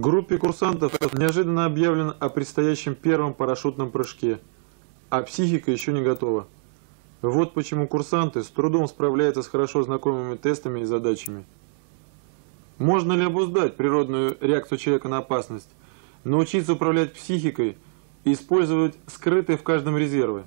Группе курсантов неожиданно объявлено о предстоящем первом парашютном прыжке, а психика еще не готова. Вот почему курсанты с трудом справляются с хорошо знакомыми тестами и задачами. Можно ли обуздать природную реакцию человека на опасность, научиться управлять психикой и использовать скрытые в каждом резервы?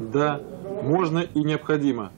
Да, можно и необходимо.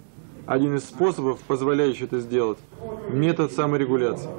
Один из способов, позволяющий это сделать – метод саморегуляции.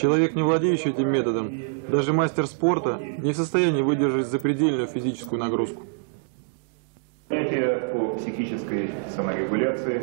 Человек, не владеющий этим методом, даже мастер спорта, не в состоянии выдержать запредельную физическую нагрузку. Понятия по психической саморегуляции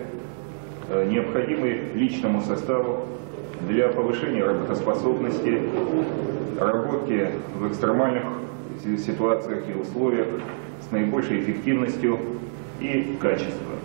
э, необходимы личному составу для повышения работоспособности, работки в экстремальных ситуациях и условиях с наибольшей эффективностью и качеством.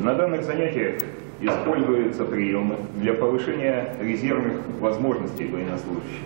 На данных занятиях используются приемы для повышения резервных возможностей военнослужащих.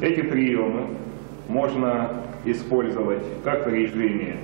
Эти приемы можно использовать как в режиме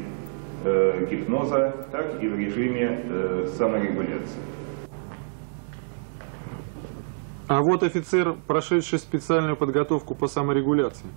э, гипноза, так и в режиме э, саморегуляции. А вот офицер, прошедший специальную подготовку по саморегуляции.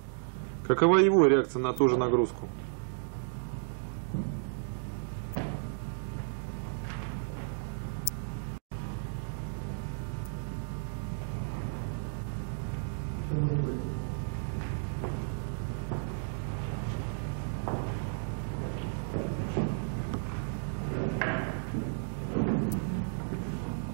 Какова его реакция на ту же нагрузку?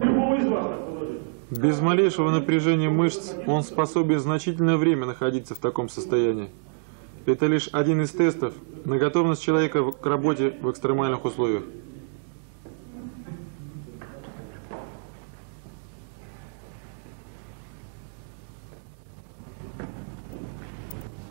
Любого из вас так положить. Без малейшего напряжения мышц он способен значительное время находиться в таком состоянии. Это лишь один из тестов на готовность человека к работе в экстремальных условиях.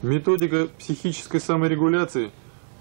Методика психической саморегуляции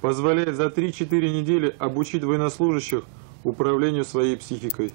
позволяет за 3-4 недели обучить военнослужащих управлению своей психикой.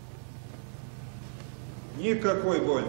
Никакой боли.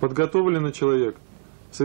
Подготовленный человек, в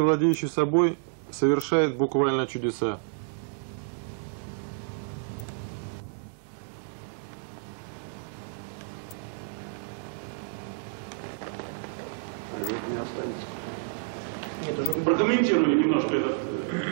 владеющий собой, совершает буквально чудеса.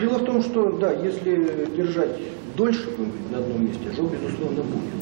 Дело в том, что, да, если держать дольше на одном месте, жог, безусловно, будет.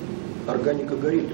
Органика горит,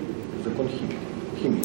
закон химии. химии.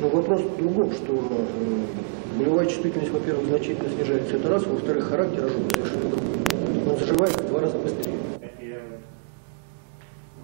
Но вопрос в другом, что э, болевая чувствительность, во-первых, значительно снижается, это раз, во-вторых, характер ожога совершенно другой. Он заживает в два раза быстрее.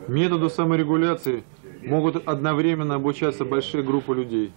Методу саморегуляции могут одновременно обучаться большие группы людей.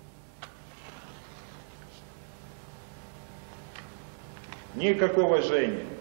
Никакого жжения.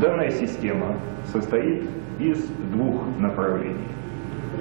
Данная система состоит из двух направлений.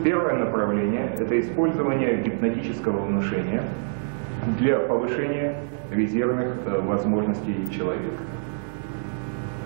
Первое направление – это использование гипнотического внушения для повышения резервных э, возможностей человека.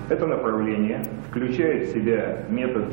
Это направление включает в себя метод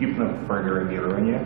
гипнопрограммирования,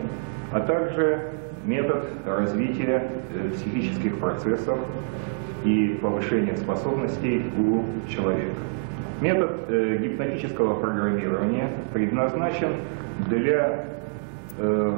а также метод развития э, психических процессов и повышения способностей у человека. Метод э, гипнотического программирования предназначен для э,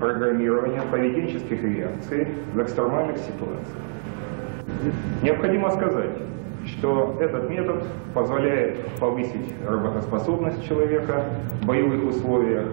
программирования поведенческих реакций в экстремальных ситуациях. Необходимо сказать, что этот метод позволяет повысить работоспособность человека в боевых условиях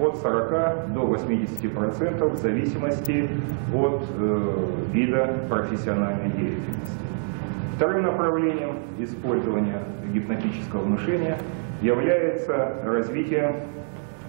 от 40 до 80% в зависимости от э, вида профессиональной деятельности. Вторым направлением использования гипнотического внушения является развитие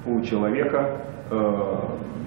у человека э,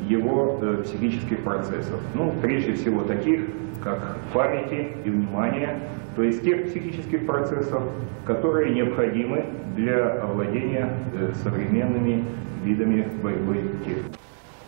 его э, психических процессов. Ну, прежде всего таких, как памяти и внимания, то есть тех психических процессов, которые необходимы для овладения э, современными видами боевой техники.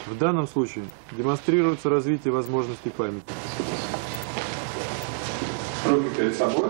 В данном случае демонстрируется развитие возможностей памяти. Руки перед собой.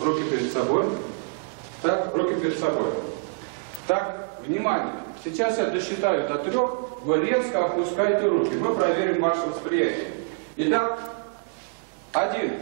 Руки перед собой. Так, руки перед собой. Так, внимание. Сейчас я досчитаю до трех. Вы резко опускаете руки. Мы проверим ваше восприятие. Итак, один.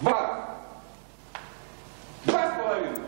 Два. Два с половиной.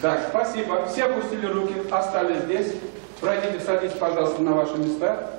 Так, спасибо. Все опустили руки, остались здесь. Пройдите, садитесь, пожалуйста, на ваши места.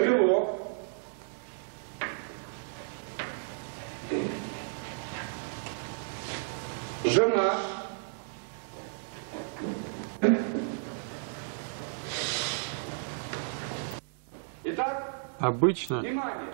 Стрелок. Жена. Итак, Обычно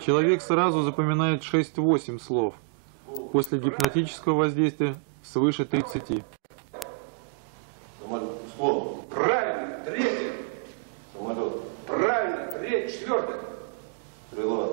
человек сразу запоминает 6-8 слов. После гипнотического воздействия свыше 30. Самолет. Склон. Правильно. Четвертый. Стрела.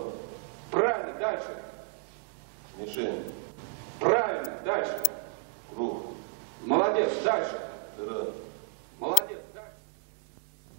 Правильно. Дальше. Мишень. Правильно. Дальше. Круг. Молодец. Дальше. Дыра. Молодец. Дальше.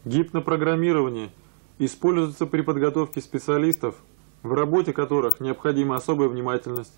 Гипнопрограммирование используется при подготовке специалистов, в работе которых необходима особая внимательность,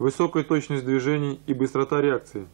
высокая точность движений и быстрота реакции.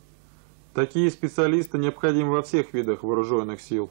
Такие специалисты необходимы во всех видах вооруженных сил.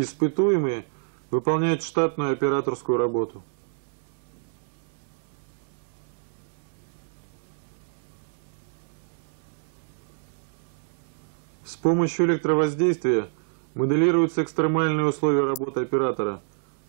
Испытуемые выполняют штатную операторскую работу. С помощью электровоздействия моделируются экстремальные условия работы оператора,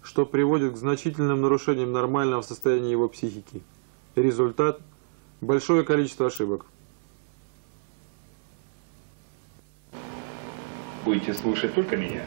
что приводит к значительным нарушениям нормального состояния его психики. Результат – большое количество ошибок. Будете слушать только меня.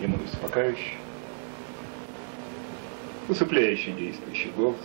Мой успокаивающий, усыпляющий действующий голос.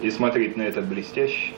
И смотреть на этот блестящий,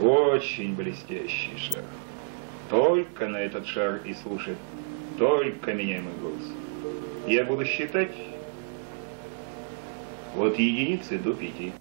очень блестящий шар. Только на этот шар и слушать только меня и мой голос. Я буду считать от единицы до пяти.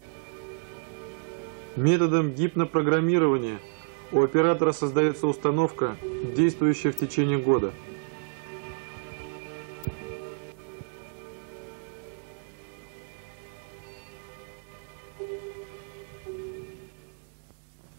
Методом гипнопрограммирования у оператора создается установка, действующая в течение года.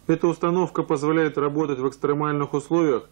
Эта установка позволяет работать в экстремальных условиях,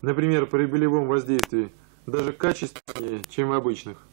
например, при болевом воздействии, даже качественнее, чем обычных.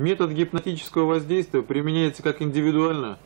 Метод гипнотического воздействия применяется как индивидуально,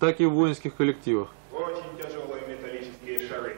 так и в воинских коллективах. Очень тяжелые металлические шары.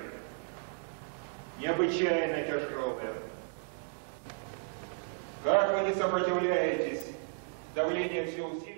Необычайно тяжелые. Как вы не сопротивляетесь? Давление все усиливается.